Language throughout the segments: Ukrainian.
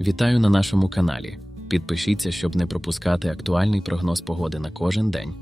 Вітаю на нашому каналі. Підпишіться, щоб не пропускати актуальний прогноз погоди на кожен день.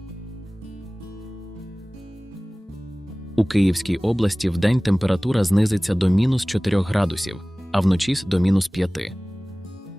У Київській області вдень температура знизиться до мінус 4 градусів, а вночі до мінус 5.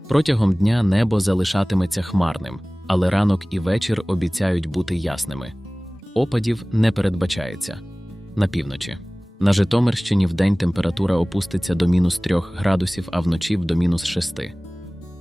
Протягом дня небо залишатиметься хмарним, але ранок і вечір обіцяють бути ясними. Опадів не передбачається. На півночі. На Житомирщині вдень температура опуститься до мінус 3 градусів, а вночі до мінус 6.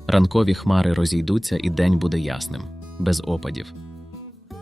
Ранкові хмари розійдуться і день буде ясним, без опадів.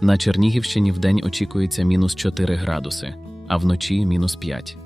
На Чернігівщині вдень очікується мінус 4 градуси, а вночі мінус 5.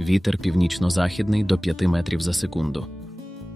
Вітер північно-західний до 5 метрів за секунду.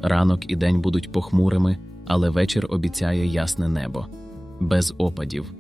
Ранок і день будуть похмурими, але вечір обіцяє ясне небо, без опадів.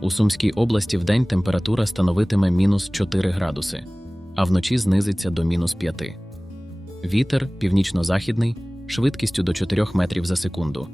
У Сумській області вдень температура становитиме мінус 4 градуси, а вночі знизиться до мінус 5. Вітер північно-західний швидкістю до 4 метрів за секунду.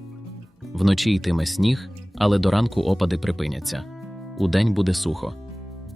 Вночі йтиме сніг, але до ранку опади припиняться. Удень буде сухо.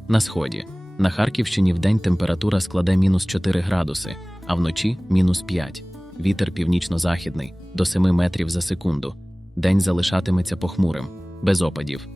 На сході. На Харківщині вдень температура складе мінус 4 градуси, а вночі мінус 5. Вітер північно-західний до 7 метрів за секунду. День залишатиметься похмурим, без опадів.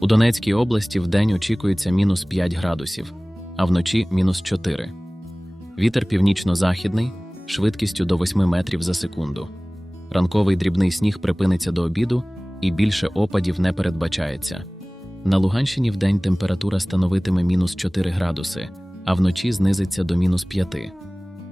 У Донецькій області вдень очікується мінус 5 градусів, а вночі мінус 4. Вітер північно-західний швидкістю до 8 метрів за секунду. Ранковий дрібний сніг припиниться до обіду, і більше опадів не передбачається. На Луганщині вдень температура становитиме мінус 4 градуси, а вночі знизиться до мінус 5.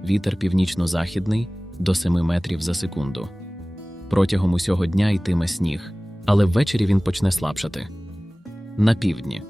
Вітер північно-західний до 7 метрів за секунду. Протягом усього дня йтиме сніг, але ввечері він почне слабшати. На півдні.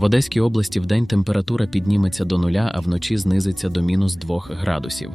В Одеській області вдень температура підніметься до нуля, а вночі знизиться до мінус 2 градусів.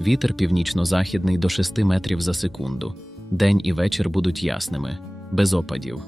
Вітер північно-західний до 6 метрів за секунду. День і вечір будуть ясними, без опадів.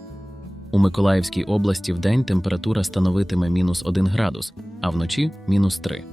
У Миколаївській області вдень температура становитиме мінус 1 градус, а вночі мінус 3.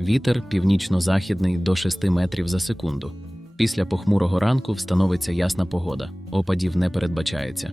Вітер північно-західний до 6 метрів за секунду. Після похмурого ранку встановиться ясна погода, опадів не передбачається.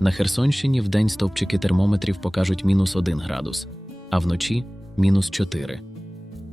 На Херсонщині вдень стовпчики термометрів покажуть мінус 1 градус, а вночі мінус 4.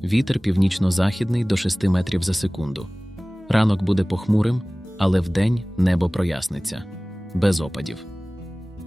Вітер північно-західний до 6 метрів за секунду. Ранок буде похмурим, але вдень небо проясниться, без опадів.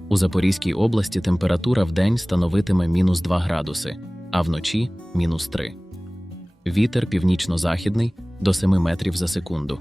У Запорізькій області температура вдень становитиме мінус 2 градуси, а вночі мінус 3. Вітер північно-західний до 7 метрів за секунду.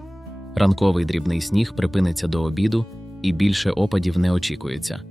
Ранковий дрібний сніг припиниться до обіду, і більше опадів не очікується.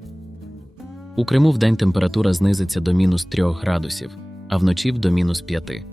У Криму вдень температура знизиться до мінус 3 градусів, а вночі до мінус 5.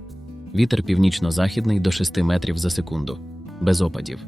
Вітер північно-західний до 6 метрів за секунду, без опадів.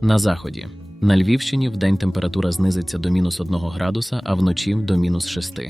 На заході. На Львівщині вдень температура знизиться до мінус 1 градуса, а вночі до мінус 6.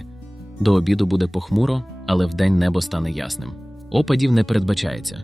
До обіду буде похмуро, але вдень небо стане ясним. Опадів не передбачається.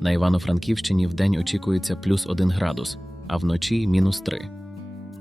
На Івано-Франківщині вдень очікується плюс 1 градус, а вночі мінус 3.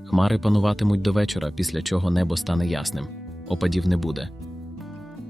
Хмари пануватимуть до вечора, після чого небо стане ясним. Опадів не буде.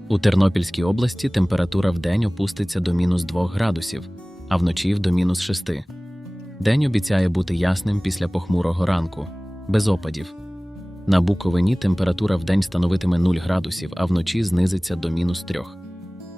У Тернопільській області температура вдень опуститься до мінус 2 градусів, а вночі до мінус 6. День обіцяє бути ясним після похмурого ранку, без опадів. На Буковині температура вдень становитиме 0 градусів, а вночі знизиться до мінус 3.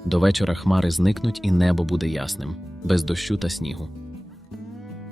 До вечора хмари зникнуть і небо буде ясним, без дощу та снігу.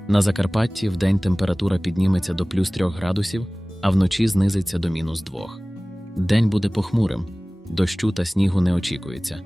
На Закарпатті вдень температура підніметься до плюс 3 градусів, а вночі знизиться до мінус 2. День буде похмурим, дощу та снігу не очікується.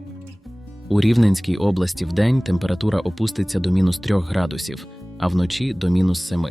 У Рівненській області вдень температура опуститься до мінус 3 градусів, а вночі до мінус 7.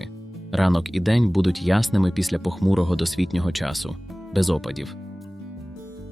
Ранок і день будуть ясними після похмурого досвітнього часу, без опадів.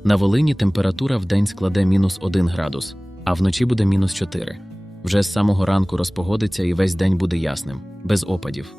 На Волині температура вдень складе мінус 1 градус, а вночі буде мінус 4. Вже з самого ранку розпогодиться і весь день буде ясним, без опадів.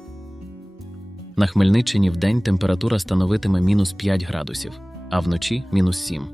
На Хмельниччині вдень температура становитиме мінус 5 градусів, а вночі мінус 7.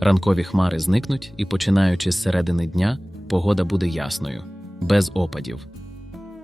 Ранкові хмари зникнуть і, починаючи з середини дня, погода буде ясною, без опадів.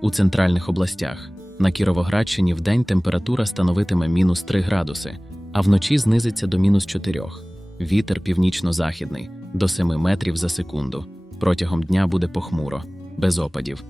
У центральних областях на Кіровоградщині вдень температура становитиме мінус 3 градуси, а вночі знизиться до мінус 4. Вітер північно-західний до 7 метрів за секунду. Протягом дня буде похмуро, без опадів.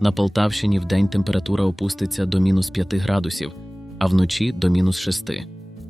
На Полтавщині вдень температура опуститься до мінус 5 градусів, а вночі до мінус 6.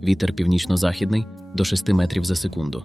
Вітер північно-західний до 6 метрів за секунду.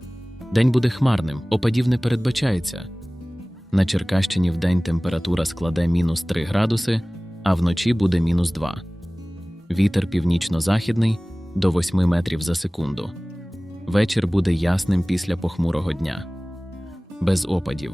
День буде хмарним, опадів не передбачається. На Черкащині вдень температура складе мінус 3 градуси, а вночі буде мінус 2. Вітер північно-західний до 8 метрів за секунду. Вечір буде ясним після похмурого дня. Без опадів.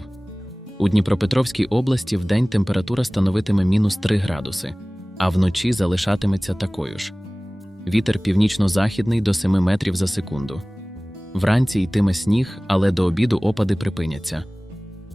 У Дніпропетровській області вдень температура становитиме мінус 3 градуси, а вночі залишатиметься такою ж. Вітер північно-західний до 7 метрів за секунду. Вранці йтиме сніг, але до обіду опади припиняться.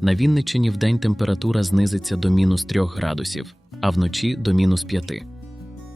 На Вінниччині вдень температура знизиться до мінус 3 градусів, а вночі до мінус 5.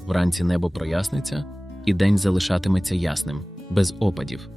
Вранці небо проясниться, і день залишатиметься ясним, без опадів.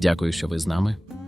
Дякую, що ви з нами.